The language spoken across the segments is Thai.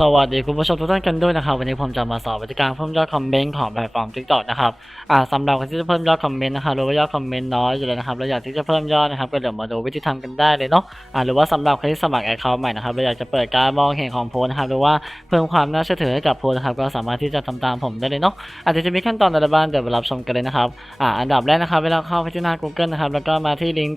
สวัสดีคุณผู้ชมทุกท่านกันด้วยนะครับ วันนี้ผมจะมาสอนวิธีการเพิ่มยอดคอมเมนต์ของแพลตฟอร์ม TikTok นะครับอ่าสำหรับคนที่จะเพิ่มยอดคอมเมนต์นะครับหรือว่ายอดคอมเมนต์น้อยอยู่เลยนะครับเราอยากที่จะเพิ่มยอดนะครับก็เดี๋ยวมาดูวิธีทำกันได้เลยเนาะอ่าหรือว่าสำหรับใคนที่สมัครแอคเคาท์ใหม่นะครับเราอยากจะเปิดการมองเห็นของโพสนะครับหรือว่าเพิ่มความน่าเชื่อถือให้กับโพสนะครับก็สามารถที่จะทำตามผมได้เลยเนาะอาจจะจะมีขั้นตอนอะไรบ้างเดี๋ยวมารับชมกันเลยนะครับอ่าอันดับแรกนะครับเวลาเข้าไปที่หน้า Google นะครับแล้วก็มาที่ลิงก์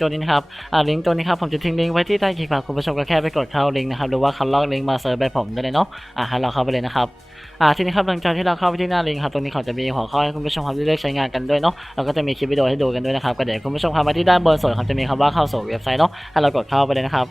ตัวนี้นะครับอ่าลิงก์ตัวนี้ครับผมจะทิ้งลิงก์ไว้ที่ใต้คลิปครับคุณผู้ชมก็แค่ไปกดเข้าลิงก์นะครับหรือว่าคัดลอกลิงก์มาเซิร์ชไปผมได้เลยเนาะอ่าให้เราเข้าไปเลยนะครับอ่าทีนี้ครับหลังจากที่เราเข้าไปที่หน้าลิงก์ครับตรงนี้เขาจะมีหัวข้อให้คุณผู้ชมครับเลือกใช้งานกันด้วยเนาะแล้วก็จะมีคลิปวิดีโอให้ดูกันด้วยนะครับก็เดี๋ยวคุณผู้ชมครับมาที่ด้านบนส่วนครับจะมีคำว่าเข้าสู่เว็บไซต์เนาะให้เรากดเข้าไปเลยนะครับ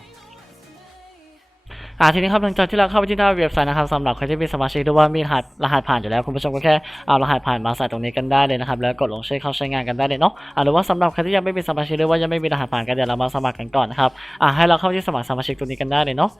อ่าทีนี้ครับหลังจากที่เราเข้าไปที่หน้าเว็บไซต์นะครับสำหรับใครที่เป็นสมาชิกหรือว่ามีรหัสรหัสผ่านอยู่แล้วคุณผู้ชมก็แค่เอารหัสผ่านมาใส่ตรงนี้กันได้เลยนะครับแล้วกดลงชื่อเข้าใช้งานกันได้เลยเนาะอ่าหรือว่าสำหรับใครที่ยังไม่เป็นสมาชิกหรือว่ายังไม่มีรหัสผ่านกันเดี๋ยวเรามาสมัครกันก่อนนะครับอ่าให้เราเข้าที่สมัครสมาชิกตรงนี้กันได้เลยเนาะ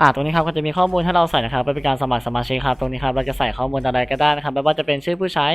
อ่าตรงนี้ครับก็จะมีข้อมูลให้เราใส่นะครับเพื่อเป็นการสมัครสมาชิกครับตรงนี้ครับเราจะใส่ข้อมูลอะไรก็ได้นะครับไม่ว่าจะเป็นชื่อผู้ใช้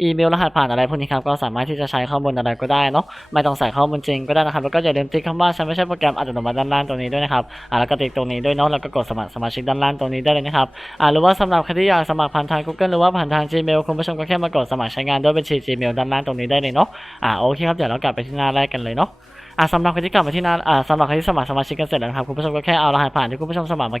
อีเมลรหัสผ่านอะไรพวกนี้ครับก็สามารถที่จะใช้ข้อมูลอะไรก็ได้เนาะไม่ต้องใส่ข้อมูลจริงก็ได้นะครับแล้วก็อย่าลืมติ๊กคำว่าฉันไม่ใช่โปรแกรมอัตโนมัติด้านล่างตรงนี้ด้วยนะครับอ่าแล้วก็ติ๊กตรงนี้ด้วยเนาะแล้วก็กดสมัครสมาชิกด้านล่างตรงนี้ได้เลยนะครับอ่าหรือว่าสำหรับใครที่อยากสมัครผ่านทาง Google หรือว่าผ่านทาง Gmail คุณผู้ชมก็แค่มากดสมัครใช้งานด้วยบัญชี Gmail ด้านล่างตรงนี้ได้เลยเนาะอ่าโอเคครับเดี๋ยวเรากลับไปที่หน้าแรกกันเลยเนาะ อ่าสำหรับใครที่กลับมาที่หนั่นอ่าสำหรับใครที่สมัครสมาชิกกันเสร็จแล้วนะครับคุณผู้ชมก็แค่เอารหัสผ่านที่คุณผู้ชมสมัครมา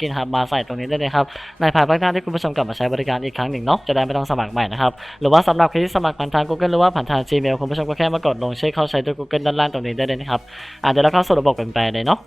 กินครับมาใส่ตรงนี้ได้เลยครับในภายภาคหน้าที่คุณผู้ชมกลับมาใช้บริการอีกครั้งหนึ่งเนาะจะได้ไม่ต้องสมัครใหม่นะครับหรือว่าสำหรับใครที่สมัครผ่านทาง Google หรือว่าผ่านทาง Gmail คุณผู้ชมก็แค่มากดลงชื่อเข้าใช้ด้วย Google ด้านล่างตรงนี้ได้เลยนะครับอ่าเดี๋ยวเราเข้าสู่ระบบกันแปลเลยเนาะ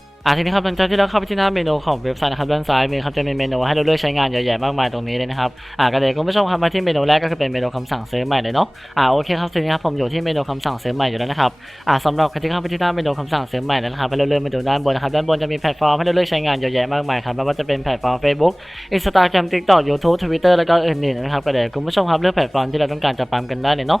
อ่าทีนี้ครับหลังจากที่เราเข้าไปที่หน้าเมนูของเว็บไซต์นะครับด้านซ้ายมือครับจะมีเมนูให้เราเลือกใช้งานเยอะแยะมากมายตรงนี้เลยนะครับอ่าก็เดี๋ยวคุณผู้ชมครับมาที่เมนูแรกก็คือเป็นเมนูคำสั่งซื้อใหม่เลยเนาะอ่าโอเคครับทีนี้ครับผมอยู่ที่เมนูคำสั่งซื้อใหม่อยู่แล้วนะครับอ่าสำหรับใครที่เข้าไปที่หน้าเมนูคำสั่งซื้อใหม่นะครับให้เราเลื่อนมาดูด้านบนนะครับด้านบนจะมีแพลตฟอร์มให้เราเลือกใช้งานเยอะแยะมากมายครับไม่ว่าจะเป็นแพลตฟอร์ม Facebook Instagram TikTok YouTube Twitter แล้วก็อื่นๆนะครับก็เดี๋ยวคุณผู้ชมครับเลือกแพลตฟอร์มที่เราต้องการจะปั๊มกันได้เลยเนาะ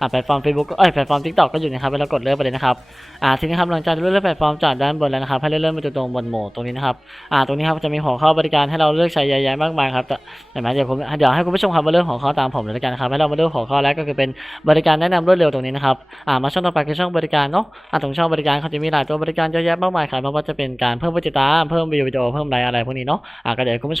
อ่าแพลตฟอร์ม Facebook เอ้ยแพลตฟอร์ม TikTok ก็อยู่นะครับให้เรากดเลือกไปเลยนะครับอ่าทีนี้ครับหลังจากเลือกแพลตฟอร์มจากด้านบนแล้วนะครับให้เลื่อนไปดูตรงบนโหมดตรงนี้นะครับอ่าตรงนี้ครับจะมีหัวข้อบริการให้เราเลือกใช้เยอะแยะมากมายครับแต่เห็นไหมเดี๋ยวผมเดี๋ยวให้คุณผู้ชมครับมาเลือกหัวข้อตามผมเลยละกันครับให้เรามาเลือกหัวข้อแรกก็คือเป็นบริการแนะนำรวดเร็วตรงนี้นะครับอ่ามาช่องต่อไปคือช่องบริการเนาะอ่าตรงช่องบริการเขาจะมีหลายตัวบริการเยอะแยะมากมายครับไม่ว่าจะเป็นการเพิ่มผู้ติดตามเพิ่มวิววิดีโอเพิ่มไลค์อะไรพวกนี้เนาะอ่าก็เดี๋ยวคุณผู้ช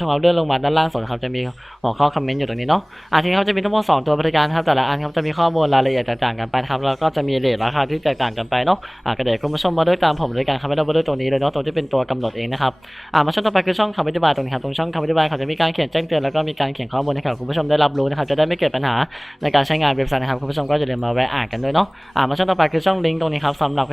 มครับเลื่อนลงมาด้านล่างสุดครับจะมีหัวข้อคอมเมนต์อยู่ตรงนี้เนาะอ่าทีนี้เขาจะมีทั้งหมดสองตัวบริการครับแต่ละอันครับจะมีข้อมูลรายละเอียดต่างกันไปครับแล้วก็จะมีเรทราคาที่แตกต่างกันไปเนาะอ่าก็เดี๋ยวคุณผู้ชมมาเลือกตามผมเลยกันครับไม่ต้องมาเลือกตรงนี้เลยเนาะตรงที่เป็นตัวกำหนดเองนะครับอ่ามาช่องต่อไปคือช่องคำอธิบายตรงนี้ครับตรงช่องคำอธิบายเขาจะมีการเขียนแจ้งเตือนแล้วก็มีการเขียนข้อมูลให้กับคุณผู้ชมได้รับรู้นะครับจะได้ไม่เกิดปัญหาในการใช้งานเว็บไซต์นะครับคุณผู้ชมก็จะเดินมาแวะอ่านกันด้วยเนาะอ่ามาช่องต่อไปคือช่องลิงก์ตรงนี้ครับสำหรับใคร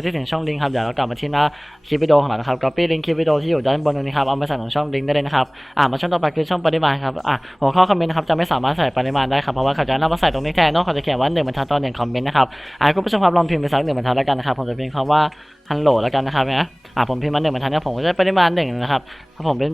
ที่ถึงช่องลิงก์ครับเดี๋ยวเรากลับมาที่หน้าคลิปวิดีโอของเรานะครับ copy ลิงก์คลิปวิดีโอที่อยู่ด้านบนตรงนี้ครับเอามาใส่ของช่องลิงก์ได้เลยนะครับอ่ามาช่องต่อไปคือช่องปริมาณครับอ่าหัวข้อคอมเมนต์นะครับจะไม่สามารถใส่ปริมาณได้ครับเพราะว่าเขาจะนำมาใส่ตรงนี้แทนเนาะเขาจะเขียนว่าหนึ่งบรรทัดต่อหนึ่งคอมเมนต์นะครับอ่าคุณผู้ชมครับลองพิมพ์ไปสักหนึ่งบรรทัดแล้วกันนะครับผมจะพิมพ์คำว่าฮัลโหลแล้วกันนะครับนะอ่าผมพิมพ์มาหนึ่งบรรทัดเนี่ยผมก็จะได้ปริมาณหนึ่งนะครับถ้าผมเป็น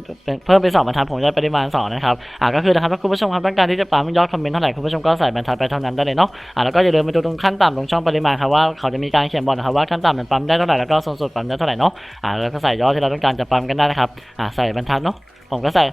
เพิ่มเป็นสองบรรทัดผมจะได้ปริมาณสองนะครับอ่าก็คือนะครับถ้าคุณผู้ชมครับต้องการที่จะปั๊มยอดคอมเมนต์เท่าไหร่คุณผู้ชมก็ใส่บรรทัดไปเท่านั้นได้เลยเนาะอ่าแล้วก็อย่าลืมไปดูตรงขั้นต่ำตรงช่องปริมาณครับว่าเขาจะมีการเขียนบอกนะครับว่าขั้นต่ำมันปั๊มได้เท่าไหร่แล้วก็สูงสุดปั๊มได้เท่าไหร่เนาะอ่าแล้วก็ใส่ยอดที่เราต้องการจะปั๊มกันได้นะครับอ่าใส่บรรทัดเนาะผมก็ใส่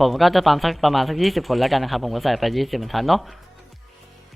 ผมก็จะปั๊มสักประมาณสักยี่สิบคนแล้วกันนะครับ ผมก็ใส่ไปยี่สิบบรรทัดเนาะ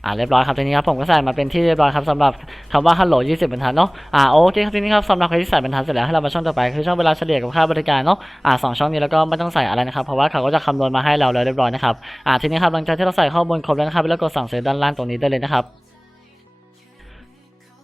อ่าเรียบร้อยครับทีนี้ครับผมก็ใส่มาเป็นที่เรียบร้อยครับสำหรับคำว่าฮัลโหล20บรรทัดเนาะอ่าโอเคครับทีนี้ครับสำหรับใครที่ใส่บรรทัดเสร็จแล้วให้เรามาช่องต่อไปคือช่องเวลาเฉลี่ยกับค่าบริการเนาะอ่าสองช่องนี้แล้วก็ไม่ต้องใส่อะไรนะครับเพราะว่าเขาก็จะคำนวณมาให้เราแล้วเรียบร้อยนะครับอ่าทีนี้ครับหลังจากที่เราใส่ข้อมูลครบแล้วนะครับแล้วกดสั่งซื้อด้านล่างตรงนี้ได้เลยนะครับ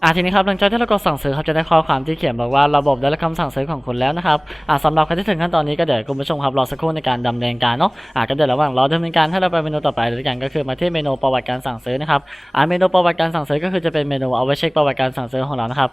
อะทีนี้ครับหลังจากที่เรากดสั่งซื้อครับจะได้ข้อความที่เขียนบอกว่าระบบได้รับคำสั่งซื้อของคุณแล้วนะครับอะสำหรับใครที่ถึงขั้นตอนนี้ก็เดี๋ยวคุณผู้ชมครับรอสักครู่ในการดำเนินการเนาะอะก็เดี๋ยวระหว่างรอดำเนินการให้เราไปเมนูต่อไปด้วยกันก็คือมาที่เมนูประวัติการสั่งซื้อนะครับอะเมนูประวัติการสั่งซื้อก็คือจะเป็นเมนูเอาไว้เช็คประวัติการสั่งซื้อของเรานะครับ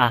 อะ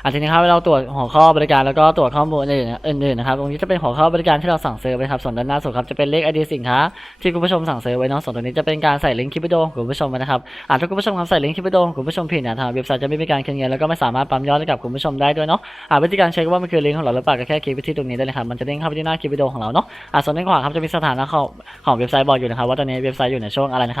าอะทีนี้ครับเราตรวจหัวข้อบริการแล้วก็ตรวจข้อมูลอื่นๆอื่นนะครับตรงนี้จะเป็นหัวข้อบริการที่เราสั่งซื้อไว้ครับส่วนด้านหน้าสุดครับจะเป็นเลข ID สินค้าที่คุณผู้ชมสั่งซื้อไว้นาะส่วนตรงนี้จะเป็นการใส่ลิงก์คลิปวิดีโอของคุณผู้ชมนะครับอะถ้าคุณผู้ชมครับใส่ลิงก์คลิปวิดีโอของคุณผู้ชมผิดนี่ยทางเว็บไซต์จะไม่มีการคืนเงินแล้วก็ไม่สามารถปั๊มยอดให้กับคุณผู้ชมได้ด้วยเนาะอะวิธีการเช็คว่ามันคือลิงก์ของเราหรือเปล่าก็แค่คลิกไปที่ตรงนี้ได้เลยครับมันจะเด้งเข้าไปที่หน้าคลิปวิดีโอของเราเนาะอะส่วนด้านขวาครับจะมีสถานะของของเว็บไซต์บอกอยู่นะครับว่าตอนนี้เว็บไซต์อยู่ในช่วงอะไรนะค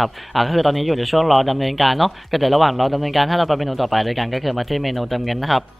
รับอะก็คือตอนนี้อยู่ในช่วงรอดำเนินการเนาะก็เดี๋ยวระหว่างรอดำเนินการถ้าเราไปเมนูต่อไปเลยกันก็คือมาที่เมนูเติมเงินนะครับ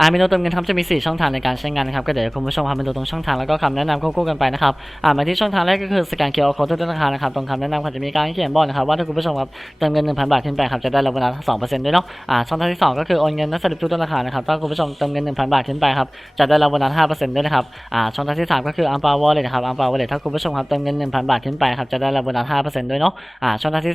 อาเมนูเติมเงินครับจะมี 4 ช่องทางในการใช้งานนะครับก็เดี๋ยวคุณผู้ชมครับมาดูตรงช่องทางแล้วก็คำแนะนำควบคู่กันไปนะครับอ่ามาที่ช่องทางแรกก็คือสแกน QR Code ทุกธนาคารนะครับตรงคำแนะนำครับจะมีการเขียนบอกนะครับว่าถ้าคุณผู้ชมครับเติมเงิน 1,000 บาทขึ้นไปครับจะได้รับโบนัส2%ด้วยเนาะอ่าช่องทางที่ 2 ก็คือโอนเงินนัสลิปทุกธนาคารนะครับถ้าคุณผู้ชมเติมเงิน 1,000 บาทขึ้นไปครับจะได้รับโบนัส5%ด้วยนะครับอ่าช่องทางที่ 3 ก็คืออัมปาวอลเลยนะครับอัมปาวอลเลยถ้าคุณผู้ชมครับเติมเงิน 1,000 บาทขึ้นไปครับจะได้รับโบนัส5%ด้วยเนาะอ่าช่องทางที่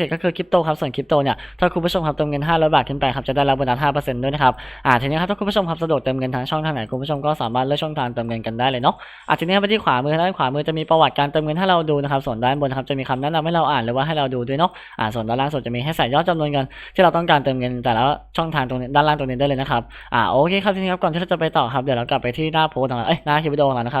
สี่ก็คือคริปโตครับส่วนคริปโตเนี่ยถ้าคุณผู้ชมครับเติมเงิน500บาทขึ้นไปครับจะได้รับโบนัส5%ด้วยนะครับอ่าทีนี้ครับถ้าคุณผู้ชมครับสะดวกเติมเงินทางช่องทางไหนคุณผู้ชมก็สามารถเลือกช่องทางเติมเงินกันได้เลยเนาะอาทีนี้ไปที่ขวามือด้านขวามือจะมีประวัติการเติมเงินให้เราดูนะครับส่วนด้านบนนะครับจะมีคำแนะนำให้เราอ่านหรือว่าให้เราดูด้วยเนาะอ่าส่วนด้านล่างสุดจะมีให้ใส่ยอดจำนวนเงินที่เราต้องการเติมเงินแต่ละช่องทางตรงนี้ด้านล่างตรงนี้ได้เลยนะครับอ่าโอเคครับทีนี้ครับก่อนที่เราจะไปต่อครับเดี๋ยวเรากลับไปที่หน้าโพสต์ของเราเอ้ยหน้าคลิปวิดีโอของเรานะครั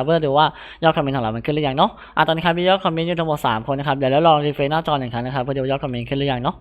บเพื่อดูว่ายอดคอมเมนต์ของเรามันขึ้นหรือยังเนาะอ่าตอนนี้ครับมียอดคอมเมนต์อยู่ทั้งหมดสามคนนะครับเดี๋ยวเราลองรีเฟรชหน้าจอหนึ่งครั้งนะครับเพื่อดูยอดคอมเมนต์ขึ้นหรือยังเนาะ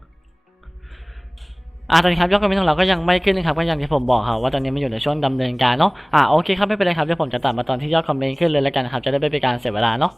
อะตอนนี้ครับยอดคอมเมนต์ของเราก็ยังไม่ขึ้นนะครับก็อย่างที่ผมบอกครับว่าตอนนี้มันอยู่ในช่วงดำเนินการเนาะอะโอเคครับไม่เป็นไรครับเดี๋ยวผมจะตัดมาตอนที่ยอดคอมเมนต์ขึ้นเลยแล้วกันครับจะได้ไม่เป็นการเสียเวลาเนาะ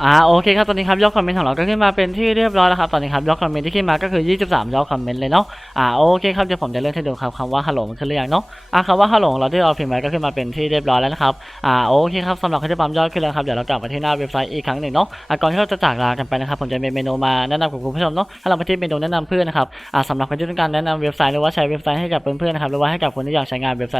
อ่าโอเคครับตอนนี้ครับยอดคอมเมนต์ของเราก็ขึ้นมาเป็นที่เรียบร้อยแล้วครับตอนนี้ครับยอดคอมเมนต์ที่ขึ้นมาก็คือ 23 ยอดคอมเมนต์เลยเนาะอ่าโอเคครับเดี๋ยวผมจะเลื่อนให้ดูครับคำว่าฮัลโหลมันขึ้นหรือยังเนาะอ่าคำว่าฮัลโหลเราที่เราพิมพ์ไว้ก็ขึ้นมาเป็นที่เรียบร้อยแล้วนะครับอ่าโอเคครับสำหรับใครที่ปั๊มยอดขึ้นแล้วครับเดี๋ยวเรากลับมาที่หน้าเว็บไซต์อีกครั้งหนึ่งเนาะอ่าก่อนที่เราจะจากลากันไปนะครับผมจะมีเมนูมาแนะนำกับคุณผู้ชมเนาะถ้าเราไปที่เมนูแนะนำเพื่อนนะครับอ่าสำหรับคนที่ต้องการแนะนำเว็บไซต์หรือว่าใช้เว็บไซต์ให้กับเพื่อนๆนะครับหรือว่าให้กับคนที่อยากใช้งานเว็บไซ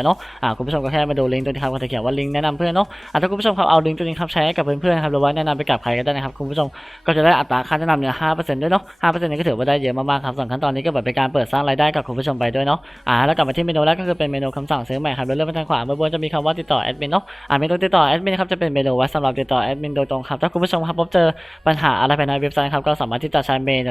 ต์เนาะอ่าคุณผู้ชมก็แค่มาดูลิงก์ตัวนี้ครับก็จะเขียนว่าลิงก์แนะนำเพื่อนเนาะอ่าถ้าคุณผู้ชมครับเอาลิงก์ตัวนี้ครับใช้ให้กับเพื่อนๆครับหรือว่าแนะนำไปกับใครก็ได้นะครับคุณผู้ชมก็จะได้อัตราค่าแนะนำเนี่ยห้าเปอร์เซ็นต์ด้วยเนาะห้าเปอร์เซ็นต์นี้ก็ถือว่าได้เยอะมากๆครับส่วนขั้นตอนนี้ก็แบบเป็นการเปิดสร้างรายได้กับคุณผู้ชมไปด้วยเนาะอ่าแล้วกลับมาที่เมนูแรกก็คือเป็นเมนูคำสั่งซื้อใหม่ครับโดยเริ่มไปทางขวาเมื่อบนจะมีคำว่าติดต่อแอดมินเนาะอ่าเมนูติดต่อแอดมินครับจะเป็นเมนูไว้สำหรับติดต่อแอดมินโดยตรงครับถ้าคุณผู้ชมครับพบเจอปัญหาอะไรภายในเว็บไซต์ครับก็สามารถที่จะใช้เมนู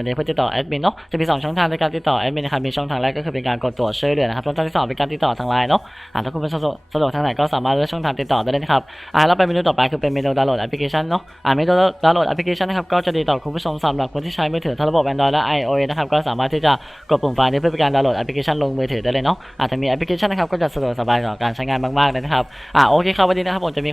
นี้เพื่อติดต่อแอดมินเนาะจะมีสองช่องทางในการติดต่อแอดมินนะครับมีช่องทางแรกก็คือเป็นการกดตรวจช่วยเหลือนะครับช่องทางที่สองเป็นการติดต่อทางไลน์เนาะอ่าถ้าคุณเป็นสะดวกสะดวกทางไหนก็สามารถเลือกช่องทางติดต่อได้เลยนะครับอ่าแล้วไปเมนูต่อไปคือเป็นเมนูดาวน์โหลดแอปพลิเคชันเนาะอ่าเมนูดดาวน์โหลดแอปพลิเคชันนะครับก็จะดีต่อคุณผู้ชมสำหรับคนที่ใช้มือถือทั้งระบบ Android และ iOS นะครับก็สามารถที่จะกดปุ่มไฟล์นี้เพื่อเป็นการดาวน์โหลดแอปพลิเคชันลงมือถือได้เลยเนาะอาจจะมีแอปพลิเคชันนะครับก็จะสะดวกสบายต่อการใช้งานมากๆเลยนะครับอ่าโอเคครับวันนี้นะครับผมจะมี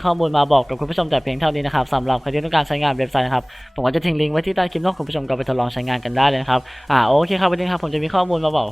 ข้อมูลมาบอกกับคุณผู้ชมแต่เพียงเท่านี้นะครับสำหรับใครที่ต้องการใช้งานเว็บไซต์นะครับผมก็จะทิ้งลิงก์ไว้ที่ใต้คลิปเนาะคุณผู้ชมก็ไปทดลองใช้งานกันได้เลยนะครับอ่าโอเคครับวันนี้ครับผมจะมีข้อมูลมาบอก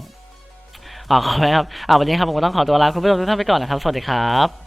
ขอขอบคุณครับอ่าวันนี้ครับผมก็ต้องขอตัวลาคุณผู้ชมทุกท่านไปก่อนนะครับสวัสดีครับ